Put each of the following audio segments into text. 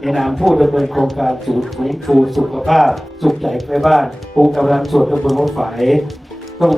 ในนามผู้ดำเนินโครงการศูนย์ฟื้นฟูสุขภาพ สุขใจใกล้บ้านองค์การบริหารส่วนตำบลหัวฝายต้อง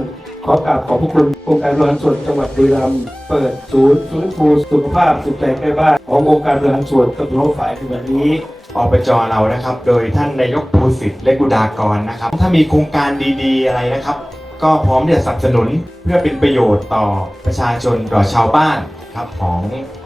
ขอกราบขอบพระคุณองค์การบริหารส่วนจังหวัดบุรีรัมย์เปิดศูนย์ฟื้นฟูสุขภาพสุขใจใกล้บ้านขององค์การบริหารส่วนตำบลหัวฝายในวันนี้อบจเรานะครับ โดยท่านนายกภูสิทธิ์และกุดากรนะครับ ถ้ามีโครงการดีๆ อะไรนะครับ ก็พร้อมที่จะสนับสนุนเพื่อเป็นประโยชน์ต่อประชาชนต่อชาวบ้านครับของ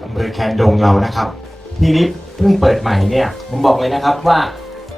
อำเภอแคนดงเรานะครับ ทีนี้เพิ่งเปิดใหม่เนี่ยผมบอกเลยนะครับว่า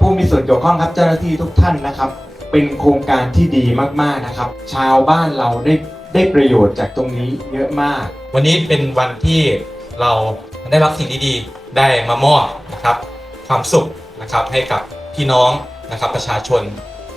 ผู้มีส่วนเกี่ยวข้องครับเจ้าหน้าที่ทุกท่านนะครับ เป็นโครงการที่ดีมากๆนะครับ ชาวบ้านเราได้ได้ประโยชน์จากตรงนี้เยอะมาก วันนี้เป็นวันที่เราได้รับสิ่งดีๆ ได้มามอบนะครับความสุขนะครับให้กับพี่น้องนะครับประชาชน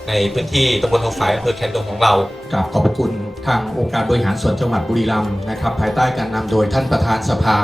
ในพื้นที่ตำบลหัวฝายอำเภอแคนดงของเรากราบขอบพระคุณทางองค์การบริหารส่วนจังหวัดบุรีรัมย์นะครับ ภายใต้การนำโดยท่านประธานสภา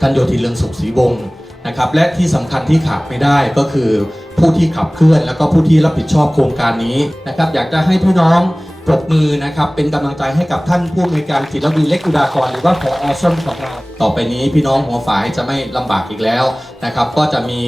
ท่านโยธินเรืองสุขศรีวงศ์นะครับและที่สำคัญที่ขาดไม่ได้ก็คือผู้ที่ขับเคลื่อน แล้วก็ผู้ที่รับผิดชอบโครงการนี้นะครับอยากจะให้พี่น้องปรบมือนะครับเป็นกำลังใจให้กับท่านผู้อำนวยการจิตรวีเล็กกุดากรหรือว่าพออส้มของเรา ต่อไปนี้พี่น้องหัวฝ่ายจะไม่ลำบากอีกแล้วนะครับก็จะมี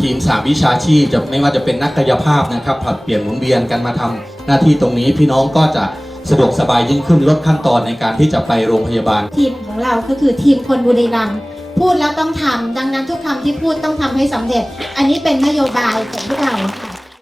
ทีมสามวิชาชีพจะไม่ว่าจะเป็นนักกายภาพนะครับผลัดเปลี่ยนหมุนเวียนกันมาทำหน้าที่ตรงนี้พี่น้องก็จะ สะดวกสบายยิ่งขึ้นลดขั้นตอนในการที่จะไปโรงพยาบาล ทีมของเราก็คือทีมคนบุรีรัมย์พูดแล้วต้องทำดังนั้นทุกคำที่พูดต้องทำให้สำเร็จ อันนี้เป็นนโยบายของพวกเราค่ะ